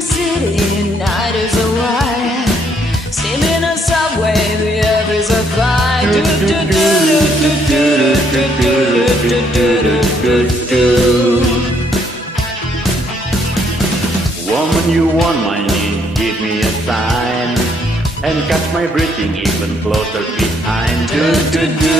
Kansas City night is a. Steaming a subway, the earth is a fire. Do do do do do do do do do do do do. Woman, you want my name, give me a sign. And catch my breathing even closer behind. Do do do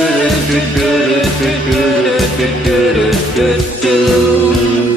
do do do do do do do do do.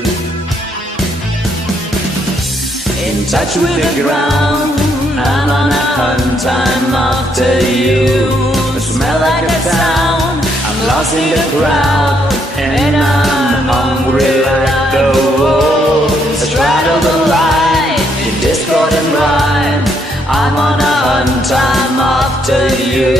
Touch with the ground, I'm on a hunt, I'm after you. I Smell like a sound, I'm lost in the crowd, and I'm hungry like the wolves. Straddle the line in discord and rhyme. I'm on a hunt, I'm after you.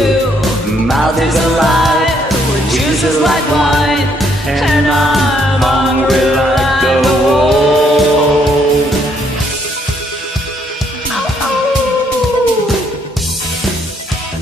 Mouth is alive, with juices like wine,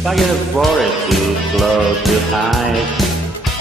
If I get a forest too close to hide,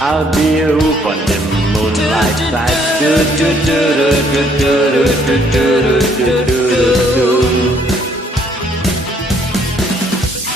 I'll be a roof on the moonlight side. Do do do do do do do do do do do do.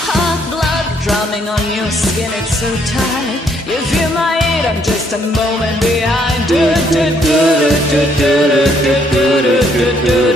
Hot blood drumming on your skin, it's so tight. You feel my heat, I'm just a moment behind. Do do do do do do do do do do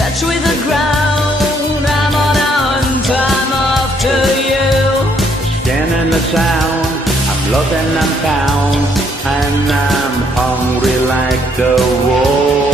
touch with the ground, I'm on a hunt, I'm after you. Scanning the sound, I'm lost and I'm found, and I'm hungry like the wolves.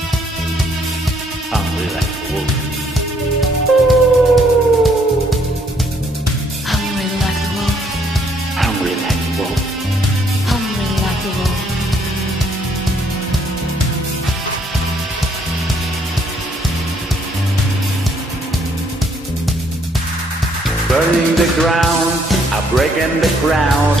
Burning the ground, I'm breaking the ground.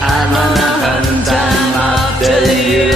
I'm on a hunt, I'm after you.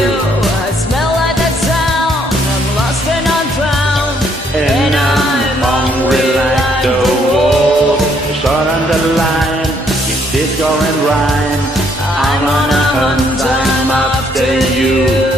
I smell like a sound, I'm lost and I'm found. And I'm hungry like the wolf. Short on the line, keep disco and rhyme. I'm on a hunt, I'm after you.